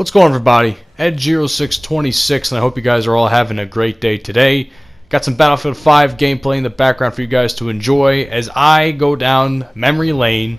What's going on, everybody? Edge0626, and I hope you guys are all having a great day today. Got some Battlefield 5 gameplay in the background for you guys to enjoy as I go down memory lane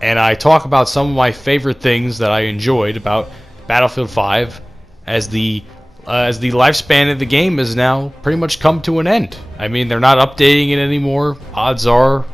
and I talk about some of my favorite things that I enjoyed about Battlefield 5 as the uh, as the lifespan of the game has now pretty much come to an end. I mean, they're not updating it anymore. Odds are,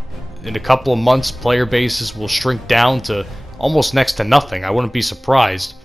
in a couple of months, player bases will shrink down to almost next to nothing. I wouldn't be surprised.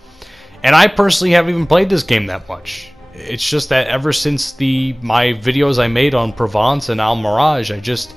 And I personally haven't even played this game that much. It's just that ever since the my videos I made on Provence and Al Marj, I just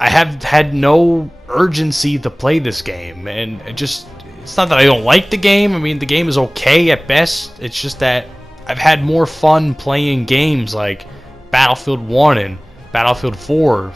I have had no urgency to play this game, and it just it's not that I don't like the game. I mean, the game is okay at best. It's just that I've had more fun playing games like Battlefield 1 and Battlefield 4.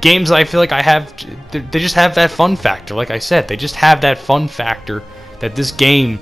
Games I feel like I have, they just have that fun factor. Like I said, they just have that fun factor that this game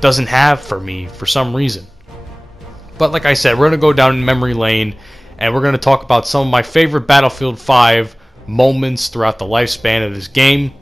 doesn't have for me for some reason. But like I said, we're going to go down memory lane and we're going to talk about some of my favorite Battlefield 5 moments throughout the lifespan of this game,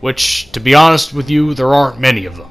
which, to be honest with you, there aren't many of them.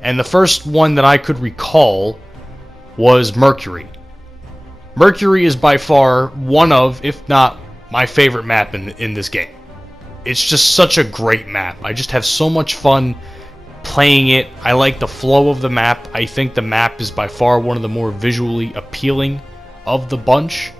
And the first one that I could recall was Mercury. Mercury is by far one of, if not my favorite map in, in this game. It's just such a great map. I just have so much fun playing it. I like the flow of the map. I think the map is by far one of the more visually appealing of the bunch.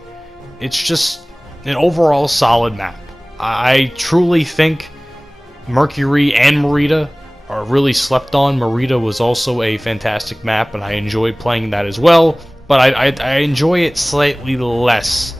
It's just an overall solid map. I truly think Mercury and Marita are really slept on. Marita was also a fantastic map, and I enjoyed playing that as well. But I, I, I enjoy it slightly less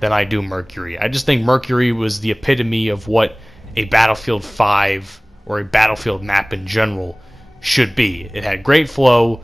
than I do Mercury. I just think Mercury was the epitome of what a Battlefield 5 or a Battlefield map in general should be. It had great flow,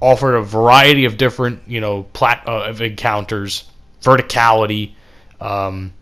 offered a variety of different, you know, plat uh, of encounters, verticality, um,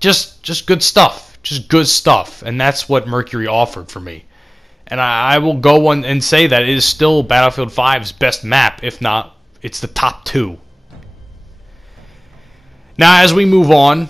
just just good stuff, just good stuff, and that's what Mercury offered for me. And I, I will go on and say that it is still Battlefield 5's best map, if not, it's the top two. Now, as we move on,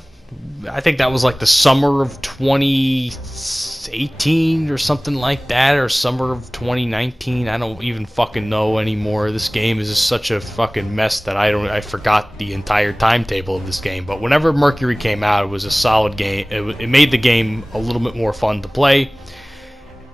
I think that was like the summer of 2018 or something like that, or summer of 2019. I don't even fucking know anymore. This game is just such a fucking mess that I don't. I forgot the entire timetable of this game. But whenever Mercury came out, it was a solid game. It, it made the game a little bit more fun to play.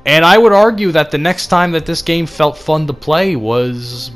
And I would argue that the next time that this game felt fun to play was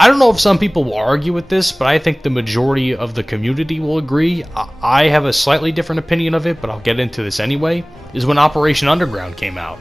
I don't know if some people will argue with this, but I think the majority of the community will agree. I have a slightly different opinion of it, but I'll get into this anyway. Is when Operation Underground came out.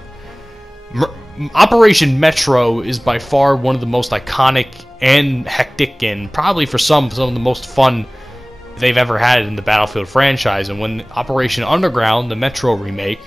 Operation Metro is by far one of the most iconic and hectic, and probably for some, some of the most fun they've ever had in the Battlefield franchise. And when Operation Underground, the Metro remake,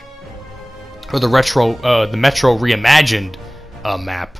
or the retro, uh, the Metro reimagined uh, map,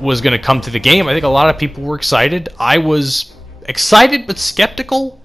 was going to come to the game. I think a lot of people were excited. I was excited but skeptical,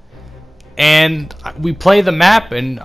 and we play the map, and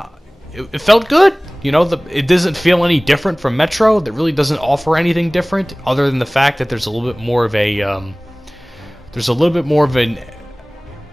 it, it felt good. You know, the, it doesn't feel any different from Metro. That really doesn't offer anything different, other than the fact that there's a little bit more of a um, there's a little bit more of an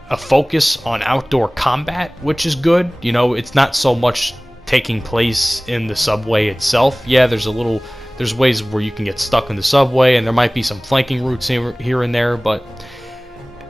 a focus on outdoor combat, which is good. You know, it's not so much taking place in the subway itself. Yeah, there's a little there's ways where you can get stuck in the subway, and there might be some flanking routes here and there, but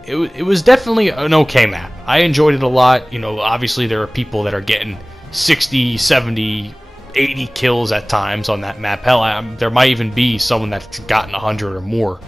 it, it was definitely an okay map. I enjoyed it a lot. You know, obviously there are people that are getting 60, 70, 80 kills at times on that map. Hell, I, there might even be someone that's gotten 100 or more.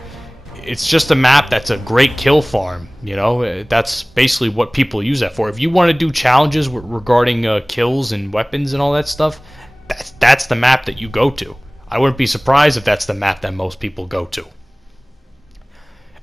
It's just a map that's a great kill farm. You know, that's basically what people use that for. If you want to do challenges regarding uh, kills and weapons and all that stuff, that's that's the map that you go to. I wouldn't be surprised if that's the map that most people go to.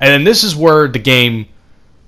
And then this is where the game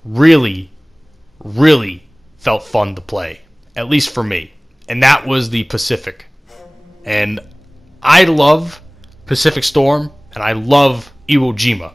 really, really felt fun to play, at least for me. And that was the Pacific. And I love Pacific Storm and I love Iwo Jima.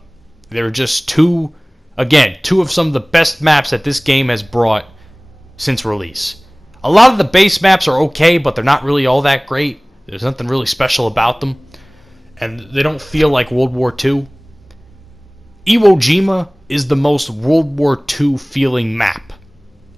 They're just two, again, two of some of the best maps that this game has brought since release. A lot of the base maps are okay, but they're not really all that great. There's nothing really special about them. And they don't feel like World War II. Iwo Jima is the most World War II feeling map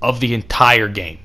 of the entire game.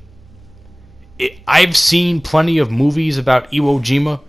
It, I've seen plenty of movies about Iwo Jima.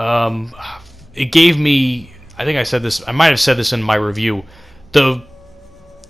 Um, it gave me. I think I said this. I might have said this in my review. The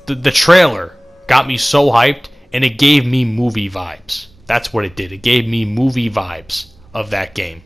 the, the trailer got me so hyped, and it gave me movie vibes. That's what it did. It gave me movie vibes of that game,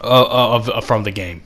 of, of from the game,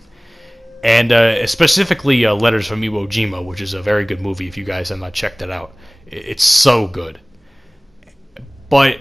and uh, specifically uh, Letters from Iwo Jima, which is a very good movie. If you guys have not checked it out, it's so good. But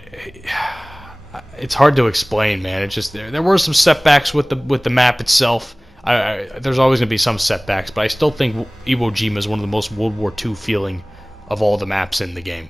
it's hard to explain, man. It's just there. There were some setbacks with the with the map itself. I, I, there's always going to be some setbacks, but I still think Iwo Jima is one of the most World War II feeling of all the maps in the game.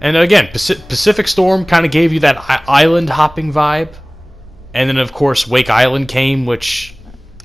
And again, Pacific Storm kind of gave you that island hopping vibe. And then, of course, Wake Island came, which,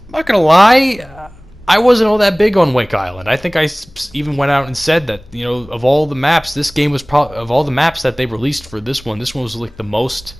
I'm not going to lie, uh, I wasn't all that big on Wake Island. I think I even went out and said that, you know, of all the maps, this game was probably, of all the maps that they released for this one, this one was like the most,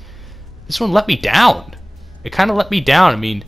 this one let me down. It kind of let me down. I mean,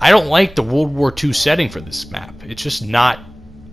I don't like the World War II setting for this map. It's just not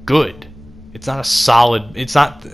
good. It's not a solid, it's not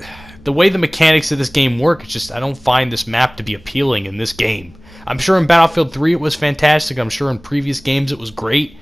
the way the mechanics of this game work, it's just I don't find this map to be appealing in this game. I'm sure in Battlefield 3 it was fantastic. I'm sure in previous games it was great.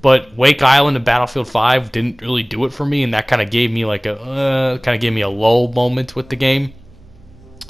But Wake Island and Battlefield 5 didn't really do it for me, and that kind of gave me like a uh, kind of gave me a low moment with the game.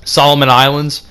Solomon Islands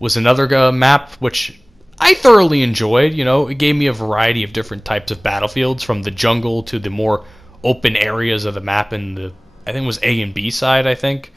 was another uh, map which I thoroughly enjoyed. You know, it gave me a variety of different types of battlefields, from the jungle to the more open areas of the map and the I think it was A and B side. I think.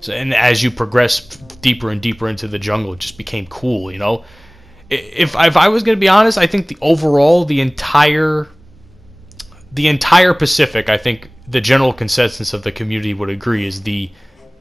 So, and as you progress deeper and deeper into the jungle, it just became cool. You know, if if I was going to be honest, I think the overall the entire the entire Pacific, I think the general consensus of the community would agree is the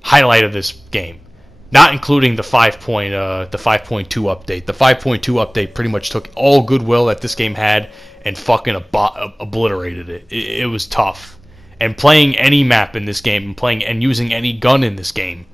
highlight of this game. Not including the 5. Point, uh, the 5.2 update. The 5.2 update pretty much took all goodwill that this game had and fucking ab- obliterated it. it. It was tough and playing any map in this game and playing and using any gun in this game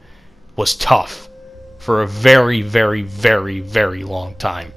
was tough for a very very very very long time.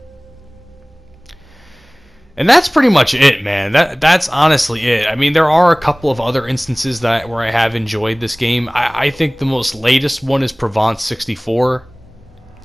And that's pretty much it man. That that's honestly it. I mean there are a couple of other instances that where i have enjoyed this game. I, I think the most latest one is provence 64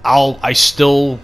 i'll i still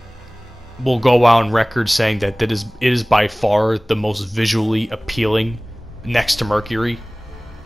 will go out on record saying that that is it is by far the most visually appealing next to mercury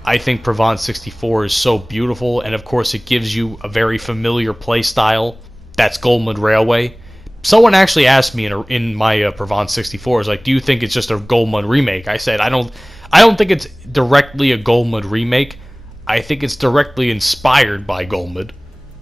I think Provence 64 is so beautiful, and of course it gives you a very familiar play style. That's Goldmud Railway. Someone actually asked me in, a, in my uh, Provence 64, is like, do you think it's just a Goldmud remake? I said, I don't, I don't think it's directly a Goldmud remake. I think it's directly inspired by Goldmud,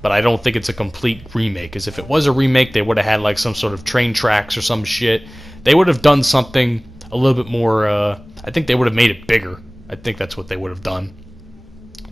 but I don't think it's a complete remake. Because if it was a remake, they would have had like some sort of train tracks or some shit. They would have done something a little bit more. Uh, I think they would have made it bigger I think that's what they would have done.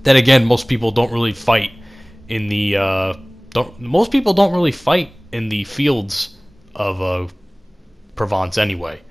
Then again, most people don't really fight in the uh, don't. Most people don't really fight in the fields of uh, Provence anyway.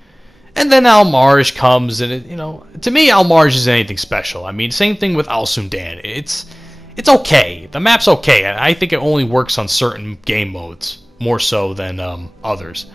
And then Al Marj comes, and it, you know, to me, Al Marj isn't anything special. I mean, same thing with Al Sundan. It's it's okay. The map's okay. I think it only works on certain game modes more so than um, others.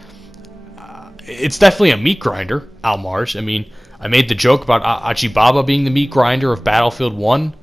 Uh, it's definitely a meat grinder, Al Marj. I mean, I made the joke about Achi Baba being the meat grinder of Battlefield 1.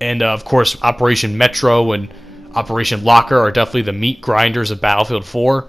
And uh, of course, Operation Metro and Operation Locker are definitely the meat grinders of Battlefield 4.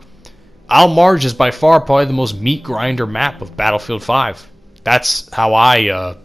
Al Marj is by far probably the most meat grinder map of Battlefield 5. That's how I uh,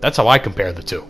that's how I compare the two.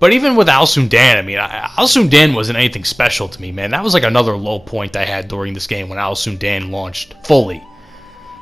But even with Al Sundan, I mean, Al Sundan wasn't anything special to me, man. That was like another low point I had during this game when Al Sundan launched fully.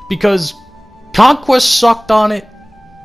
Because Conquest sucked on it,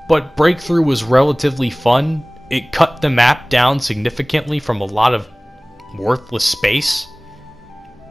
but Breakthrough was relatively fun. It cut the map down significantly from a lot of worthless space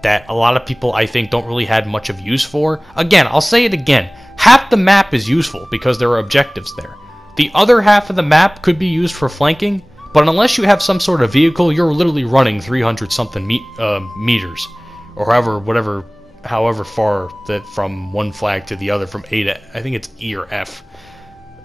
that a lot of people I think don't really had much of use for. Again, I'll say it again. Half the map is useful because there are objectives there. The other half of the map could be used for flanking, but unless you have some sort of vehicle, you're literally running 300 something me uh, meters, or however, whatever however far that from one flag to the other, from A to I think it's E or F,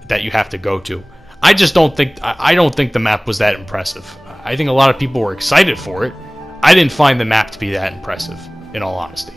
that you have to go to. I just don't think I don't think the map was that impressive. I think a lot of people were excited for it. I didn't find the map to be that impressive, in all honesty.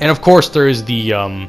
And of course, there is the um,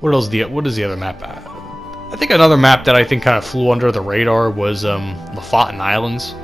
what else? The what is the other map? I think another map that I think kind of flew under the radar was um, Lofoten Islands,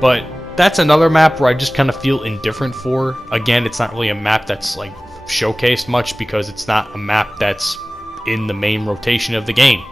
but that's another map where I just kind of feel indifferent for. Again, it's not really a map that's like showcased much because it's not a map that's in the main rotation of the game.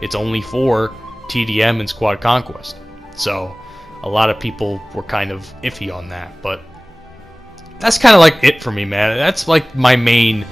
It's only for TDM and Squad Conquest. So a lot of people were kind of iffy on that, but that's kind of like it for me, man. That's like my main.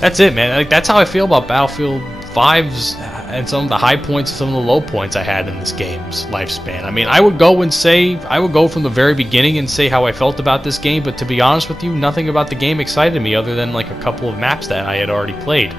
That's it, man. Like that's how I feel about Battlefield 5's and some of the high points and some of the low points I had in this game's lifespan. I mean, I would go and say, I would go from the very beginning and say how I felt about this game, but to be honest with you, nothing about the game excited me other than like a couple of maps that I had already played.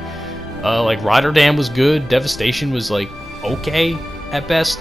Uh, like Rotterdam was good, Devastation was like okay at best.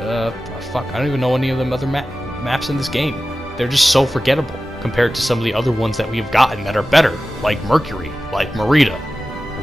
Uh, fuck, I don't even know any of them other ma maps in this game. They're just so forgettable compared to some of the other ones that we have gotten that are better, like Mercury, like Marita,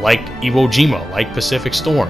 like Iwo Jima, like Pacific Storm,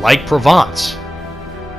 like Provence.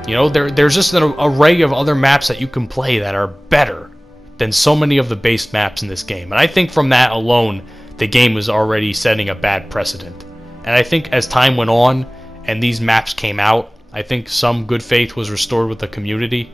You know, there, there's just an array of other maps that you can play that are better than so many of the base maps in this game. And I think from that alone, the game was already setting a bad precedent. And I think as time went on and these maps came out, I think some good faith was restored with the community.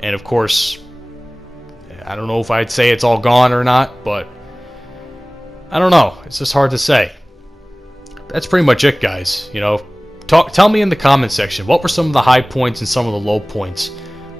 And of course, I don't know if I'd say it's all gone or not, but I don't know. It's just hard to say that's pretty much it, guys. You know, talk. Tell me in the comment section what were some of the high points and some of the low points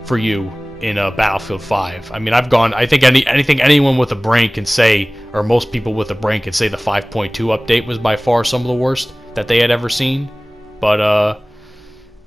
for you in uh, Battlefield 5. I mean, I've gone. I think any anything anyone with a brain can say, or most people with a brain can say, the 5.2 update was by far some of the worst that they had ever seen. But uh,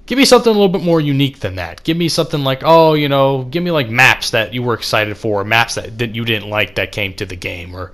give me something a little bit more unique than that. Give me something like, oh, you know, give me like maps that you were excited for, maps that, that you didn't like that came to the game, or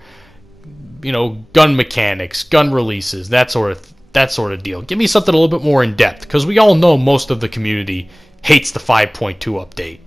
you know, gun mechanics, gun releases, that sort of that sort of deal. Give me something a little bit more in depth because we all know most of the community hates the 5.2 update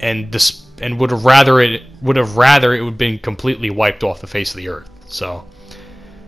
and this and would have rather it would have rather it would have been completely wiped off the face of the earth. So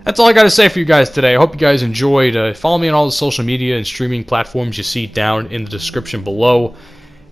that's all I got to say for you guys today. I hope you guys enjoyed. Uh, follow me on all the social media and streaming platforms you see down in the description below.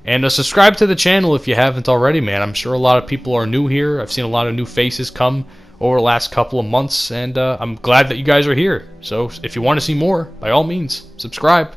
And uh, subscribe to the channel if you haven't already, man. I'm sure a lot of people are new here. I've seen a lot of new faces come over the last couple of months, and uh, I'm glad that you guys are here. So if you want to see more, by all means, subscribe.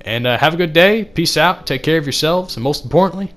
And uh, have a good day. Peace out. Take care of yourselves, and most importantly,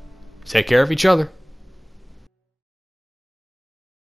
take care of each other.